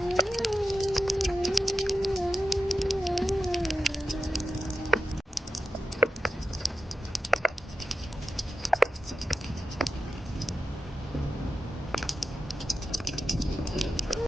Mm-hmm.